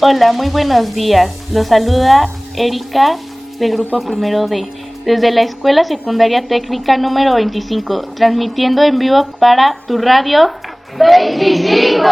Hola, muy buenos días. Los saluda Erika del Grupo Primero D, desde la Escuela Secundaria Técnica número 25, transmitiendo en vivo para tu radio 25.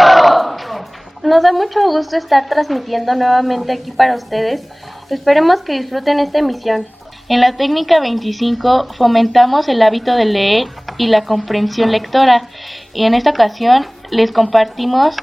Nos da mucho gusto estar transmitiendo nuevamente aquí para ustedes. Esperemos que disfruten esta emisión. En la técnica 25 fomentamos el hábito de leer y la comprensión lectora y en esta ocasión les compartimos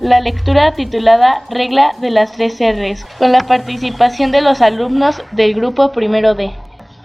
la lectura titulada Regla de las tres R's con la participación de los alumnos del grupo primero D.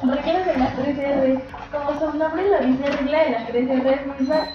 Regla de las tres R's. Como su nombre lo dice, regla de las tres R's misma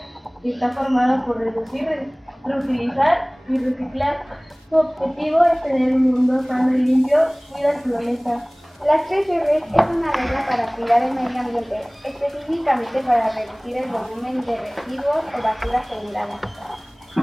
está formada por reducir, reutilizar y reciclar. Su objetivo es tener un mundo sano y limpio, cuida el planeta. Las tres R's es una regla para cuidar el medio ambiente, específicamente para reducir el volumen de residuos o basura generada.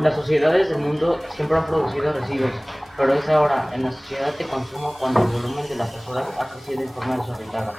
Las sociedades del mundo siempre han producido residuos, pero es ahora en la sociedad de consumo cuando el volumen de las basuras ha crecido en forma desorbitada.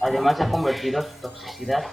Además se ha convertido su toxicidad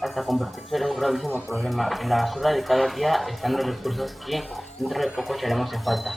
hasta convertirse en un gravísimo problema. En la basura de cada día están los recursos que dentro de poco echaremos en falta.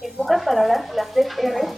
En pocas palabras, las tres R's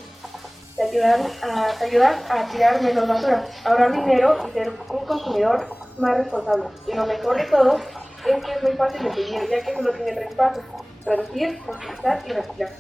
te ayudan a, te ayudan a tirar menos basura, ahorrar dinero y ser un consumidor más responsable. Y lo mejor de todo es que es muy fácil de ya que solo tiene tres pasos, reducir, utilizar y reciclar.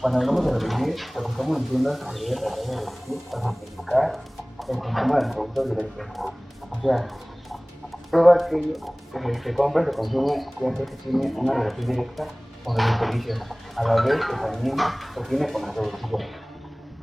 Cuando hablamos de reducir, lo que estamos diciendo es que debe tratar de reducir para simplificar el consumo de productos directos. O sea, todo aquello que se compra se consume siempre que tiene una relación directa con los servicios, a la vez que también se tiene con la producción.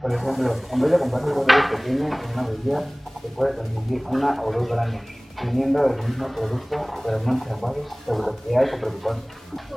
Por ejemplo, en vez de comprar botellas pequeñas en una bebida, se puede conseguir una o dos grandes, teniendo el mismo producto, pero menos envases, sobre lo que hay que preocuparse.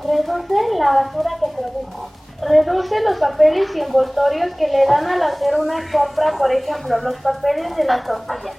Reduce la basura que produce. Reduce los papeles y envoltorios que le dan al hacer una compra, por ejemplo, los papeles de las tortillas.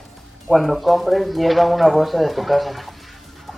Cuando compres, lleva una bolsa de tu casa.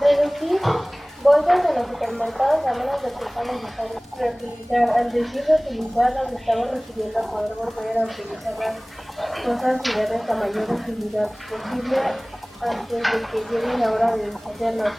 Reducir bolsas de los supermercados a menos de que sean necesarias. Reutilizar. Al decir reutilizar, nos estamos refiriendo a poder volver a utilizar las cosas y darles la mayor utilidad posible antes de que llegue la hora de deshacerlas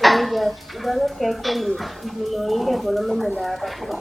de ellas, dado que hay que disminuir el volumen de la basura.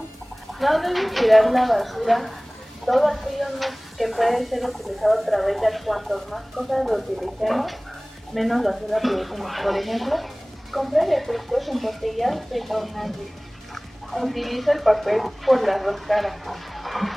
No debes tirar la basura, todo aquello que puede ser utilizado otra vez, ya cuanto más cosas lo utilicemos, menos basura producimos. Por ejemplo, compra refrescos en botellas de tornillo. Utiliza el papel por las dos caras.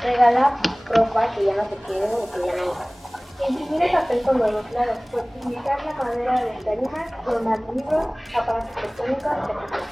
Regala ropa que ya no te quiere o que ya no. Imprimir el papel con los claros. Utilizar la madera de tarimas, donar libros, aparatos electrónicos, etc.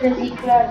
Reciclar.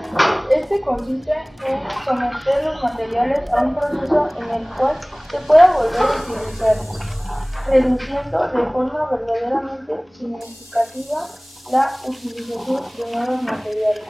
Este consiste en someter los materiales a un proceso en el cual se pueda volver a utilizar, reduciendo de forma verdaderamente significativa la utilización de nuevos materiales.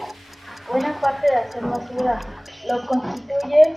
Buena parte de hacer basura lo constituye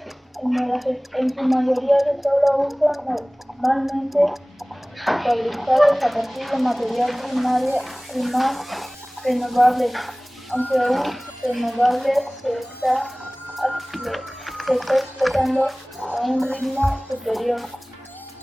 en su mayoría de solo uso normalmente fabricados a partir de material primario primas renovables, aunque aún renovables se está, explotando a un ritmo superior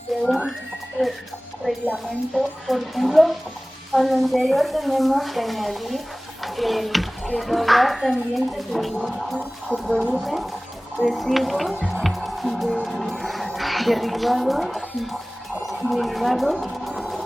de un re reglamento. Por ejemplo, a lo anterior tenemos que añadir que, que hogar también se produce, se produce residuos de, derivados, derivados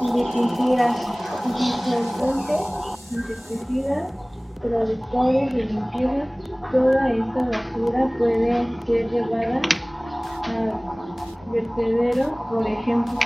de pinturas, insecticidas, productores de pinturas. Toda esta basura puede ser llevada al vertedero, por ejemplo.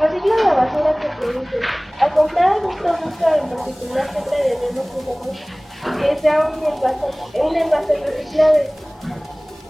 Recicla la basura que produce. Al comprar algún producto en particular siempre debemos cuidar que sea un envase, un envase reciclable.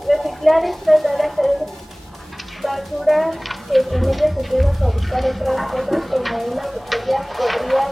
Reciclar es tratar de hacer basura que con ella se pueda fabricar otras cosas como una botella podría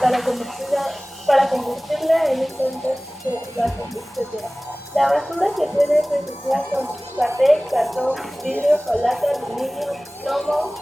para convertirla, para convertirla en entonces la combustible. La basura se puede reciclar con papel, cartón, vidrio, colata, aluminio, plomo,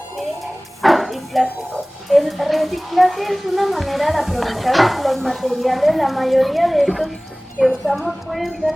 y plástico. El reciclaje es una manera de aprovechar los materiales. La mayoría de estos que usamos pueden ser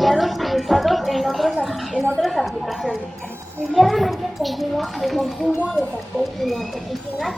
reciclados y usados en, otros, en otras aplicaciones. Diariamente sentimos el consumo de papel en las oficinas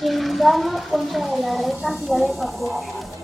sin darnos cuenta de la gran cantidad de papel.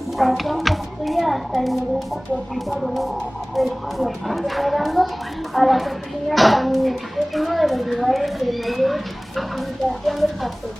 El cartón constituye hasta el 90% de los residuos, generando a las oficinas también. Es uno de los lugares de mayor utilización del papel,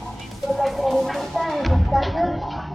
por lo que resulta necesario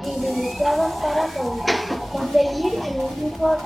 y deseado para conseguir el equipo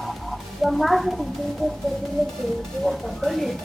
lo más eficiente posible que recibe el papel.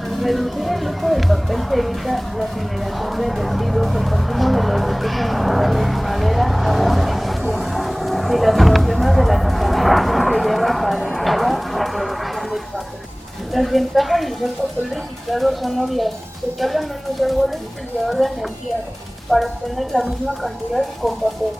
Al reducir el uso del papel se evita la generación de residuos, el consumo de los recursos naturales, madera, agua, energía y los problemas de la contaminación que lleva aparejada la producción del papel. Las ventajas de usar papel reciclado son obvias. Se talan menos árboles y se ahorra energía para obtener la misma cantidad con papel.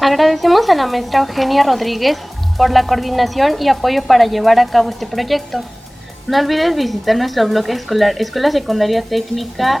Agradecemos a la maestra Eugenia Rodríguez por la coordinación y apoyo para llevar a cabo este proyecto. No olvides visitar nuestro blog escolar Escuela Secundaria Técnica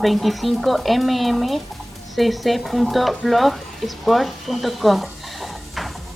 25mmcc.blogsport.com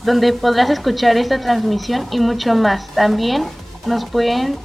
donde podrás escuchar esta transmisión y mucho más. También nos pueden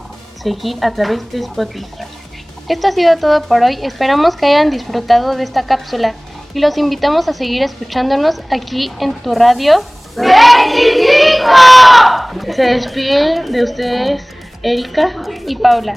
seguir a través de Spotify. Esto ha sido todo por hoy, esperamos que hayan disfrutado de esta cápsula y los invitamos a seguir escuchándonos aquí en tu radio. 25. Se despiden de ustedes Erika y Paula.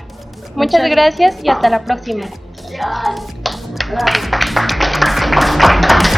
Muchas gracias y hasta la próxima. Gracias.